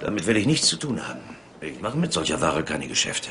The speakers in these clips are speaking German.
Damit will ich nichts zu tun haben. Ich mache mit solcher Ware keine Geschäfte.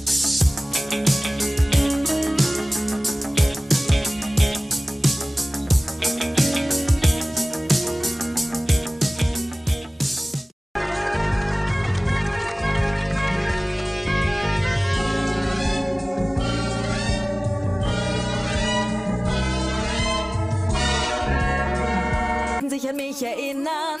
Sich an mich erinnern.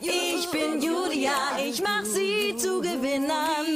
Ich bin Julia, ich mach sie zu Gewinnern.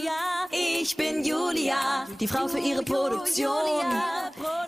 Ich bin Julia, die Frau für ihre Produktion.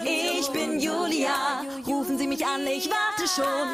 Ich bin Julia, rufen Sie mich an, ich warte schon.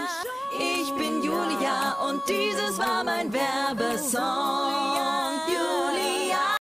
Ich bin Julia und dieses war mein Werbesong.